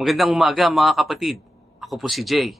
Magandang umaga mga kapatid. Ako po si Jay.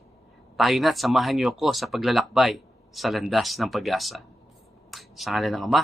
Tayo na't samahan niyo ako sa paglalakbay sa landas ng pag-asa. Sa ngalan ng Ama,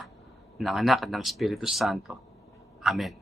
ng Anak at ng Espiritu Santo. Amen.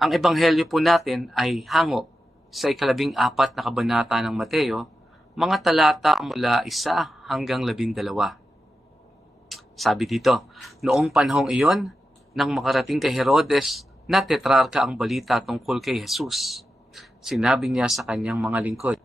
Ang ebanghelyo po natin ay hango sa ikalabing apat na kabanata ng Mateo, mga talata mula isa hanggang labindalawa. Sabi dito, noong panahong iyon, nang makarating kay Herodes na tetrarka ang balita tungkol kay Jesus, sinabi niya sa kanyang mga lingkod,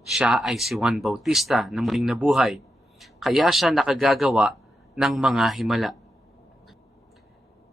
siya ay si Juan Bautista na muling nabuhay, kaya siya nakagagawa ng mga himala.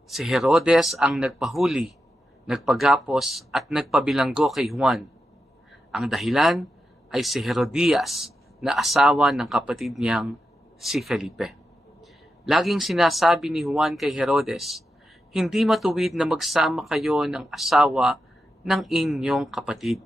Si Herodes ang nagpahuli, nagpagapos at nagpabilanggo kay Juan. Ang dahilan ay si Herodias na asawa ng kapatid niyang si Felipe. Laging sinasabi ni Juan kay Herodes, hindi matuwid na magsama kayo ng asawa ng inyong kapatid.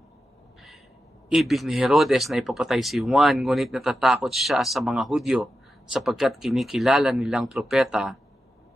Ibig ni Herodes na ipapatay si Juan, ngunit natatakot siya sa mga Hudyo sapagkat kinikilala nilang propeta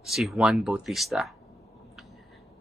si Juan Bautista.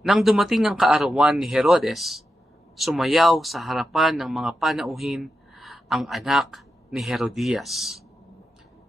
Nang dumating ang kaarawan ni Herodes, sumayaw sa harapan ng mga panauhin ang anak ni Herodias.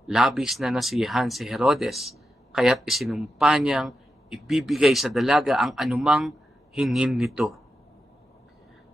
Labis na nasiyahan si Herodes, kaya't isinumpa niyang ibibigay sa dalaga ang anumang hingin nito.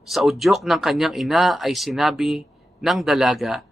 Sa udyok ng kanyang ina ay sinabi ng dalaga,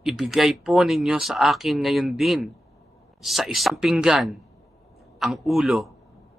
Ibigay po ninyo sa akin ngayon din sa isang pinggan ang ulo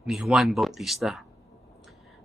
ni Juan Bautista.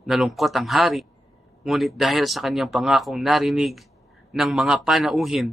Nalungkot ang hari, ngunit dahil sa kanyang pangakong narinig ng mga panauhin,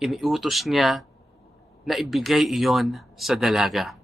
iniutos niya na ibigay iyon sa dalaga.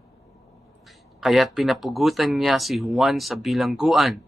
Kaya't pinapugutan niya si Juan sa bilangguan,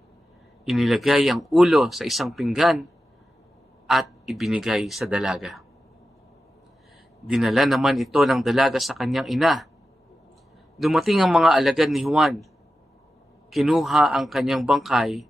inilagay ang ulo sa isang pinggan at ibinigay sa dalaga. Dinala naman ito ng dalaga sa kanyang ina. Dumating ang mga alagad ni Juan. Kinuha ang kanyang bangkay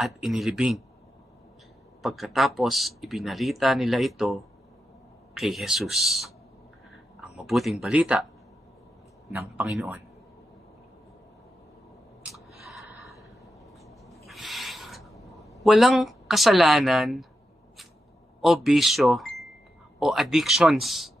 at inilibing. Pagkatapos, ibinalita nila ito kay Jesus. Ang mabuting balita ng Panginoon. Walang kasalanan o bisyo o addictions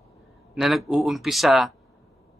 na nag-uumpisa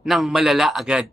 ng malala agad.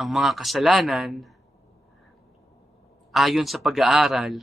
Ang mga kasalanan, ayon sa pag-aaral,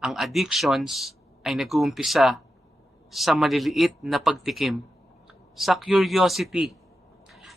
ang addictions ay nag-uumpisa sa maliliit na pagtikim, sa curiosity,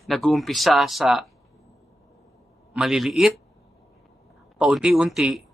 nag-uumpisa sa maliliit, paunti-unti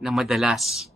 na madalas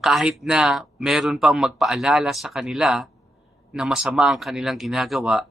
kahit na meron pang magpaalala sa kanila na masama ang kanilang ginagawa,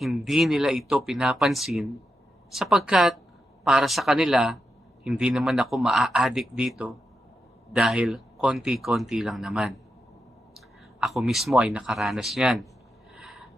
hindi nila ito pinapansin sapagkat para sa kanila, hindi naman ako maa-addict dito dahil konti-konti lang naman. Ako mismo ay nakaranas niyan.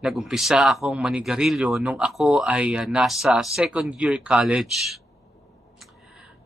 Nagumpisa akong manigarilyo nung ako ay uh, nasa second year college.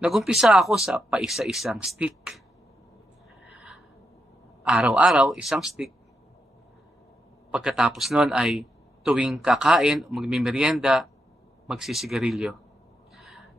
Nagumpisa ako sa paisa-isang stick araw-araw isang stick. Pagkatapos noon ay tuwing kakain, magmimerienda, magsisigarilyo.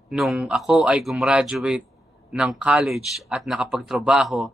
Nung ako ay gumraduate ng college at nakapagtrabaho,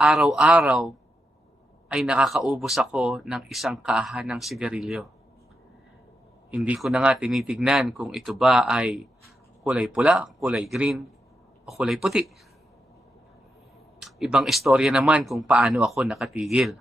araw-araw ay nakakaubos ako ng isang kaha ng sigarilyo. Hindi ko na nga tinitignan kung ito ba ay kulay pula, kulay green, o kulay puti. Ibang istorya naman kung paano ako nakatigil.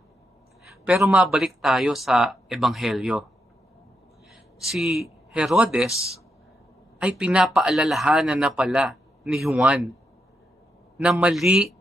Pero mabalik tayo sa Ebanghelyo. Si Herodes ay pinapaalalahanan na pala ni Juan na mali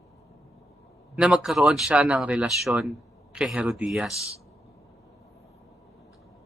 na magkaroon siya ng relasyon kay Herodias.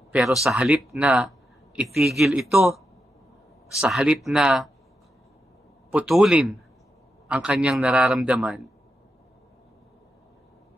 Pero sa halip na itigil ito, sa halip na putulin ang kanyang nararamdaman,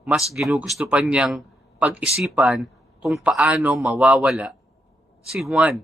mas ginugusto pa niyang pag-isipan kung paano mawawala si Juan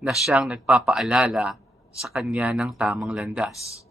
na siyang nagpapaalala sa kanya ng tamang landas.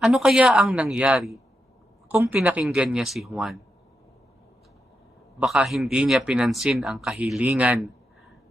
Ano kaya ang nangyari kung pinakinggan niya si Juan? Baka hindi niya pinansin ang kahilingan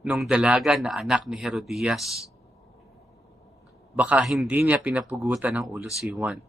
ng dalaga na anak ni Herodias. baka hindi niya pinapugutan ng ulo si Juan.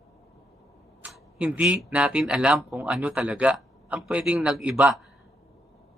Hindi natin alam kung ano talaga ang pwedeng nag-iba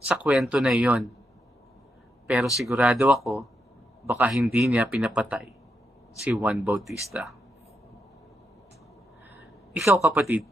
sa kwento na iyon. Pero sigurado ako, baka hindi niya pinapatay si Juan Bautista. Ikaw kapatid,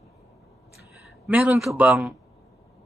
meron ka bang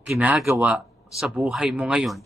ginagawa sa buhay mo ngayon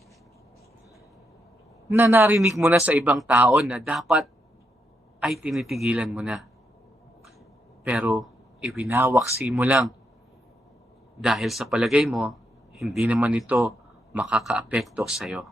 na narinig mo na sa ibang tao na dapat ay tinitigilan mo na. Pero iwinawaksi mo lang dahil sa palagay mo, hindi naman ito makakaapekto sa'yo.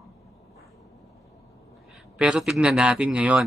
Pero tignan natin ngayon,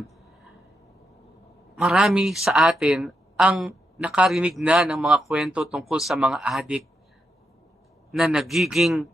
marami sa atin ang nakarinig na ng mga kwento tungkol sa mga adik na nagiging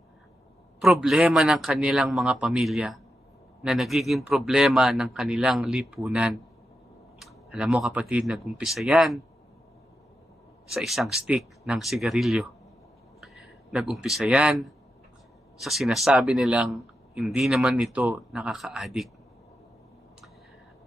problema ng kanilang mga pamilya, na nagiging problema ng kanilang lipunan. Alam mo kapatid, nagumpisa yan sa isang stick ng sigarilyo. Nagumpisa yan sa sinasabi nilang hindi naman ito nakaka-addict.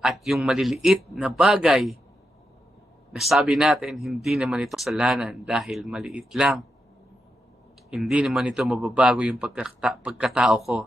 At yung maliliit na bagay na sabi natin hindi naman ito kasalanan dahil maliit lang. Hindi naman ito mababago yung pagkata- pagkatao ko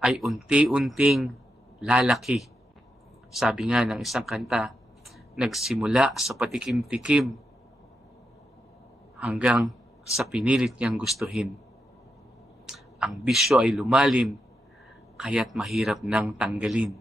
ay unti-unting lalaki. Sabi nga ng isang kanta, nagsimula sa patikim-tikim hanggang sa pinilit niyang gustuhin. Ang bisyo ay lumalim, kaya't mahirap nang tanggalin.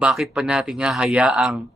Bakit pa natin nga hayaang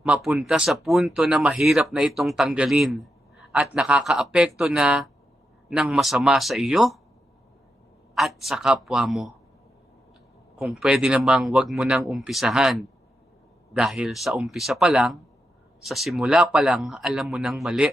mapunta sa punto na mahirap na itong tanggalin at nakakaapekto na ng masama sa iyo at sa kapwa mo? Kung pwede namang wag mo nang umpisahan dahil sa umpisa pa lang, sa simula pa lang, alam mo nang mali.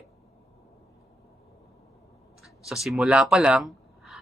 Sa simula pa lang,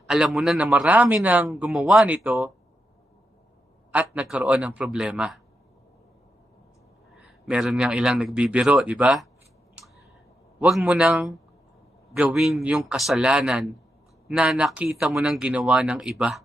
alam mo na na marami nang gumawa nito at nagkaroon ng problema. Meron niyang ilang nagbibiro, di ba? Huwag mo nang gawin yung kasalanan na nakita mo nang ginawa ng iba.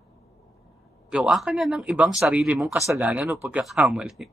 Gawa ka na ng ibang sarili mong kasalanan o pagkakamali.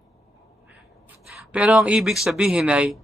Pero ang ibig sabihin ay,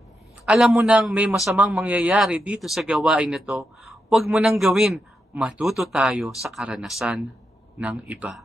alam mo nang may masamang mangyayari dito sa gawain na to, huwag mo nang gawin, matuto tayo sa karanasan ng iba.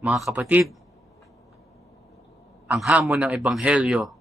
Mga kapatid, ang hamon ng Ebanghelyo,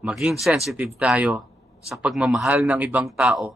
maging sensitive tayo sa pagmamahal ng ibang tao,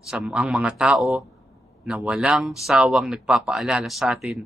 sa ang mga tao na walang sawang nagpapaalala sa atin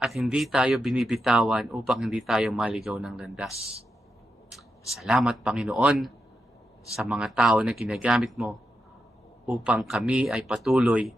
at hindi tayo binibitawan upang hindi tayo maligaw ng landas. Salamat Panginoon sa mga tao na ginagamit mo upang kami ay patuloy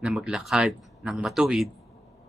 na maglakad ng matuwid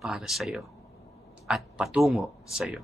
para sa iyo at patungo sa iyo.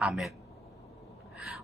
Amen.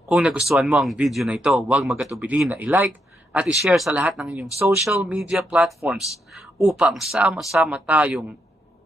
Kung nagustuhan mo ang video na ito, huwag magatubili na i-like at i-share sa lahat ng inyong social media platforms upang sama-sama tayong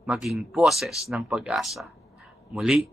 maging boses ng pag-asa. Muli,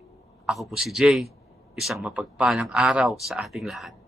ako po si Jay, isang mapagpalang araw sa ating lahat.